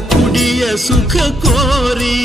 ಕುಡಿಯ ಸುಖ ಕೋರಿ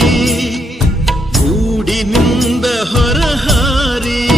ಗೂಡಿನಿಂದ ಹೊರಹಾರಿ.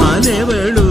ಮನೆವಳು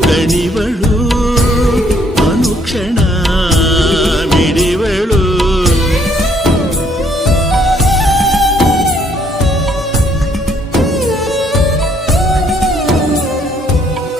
ಗಣಿವಳು ಅನುಕ್ಷಣ ಮಿಡಿವಳು.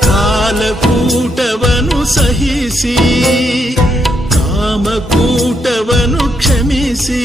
ಕಾಲಕೂಟವನು ಸಹಿಸಿ ಕಾಮಕೂಟವನ್ನು ಕ್ಷಮಿಸಿ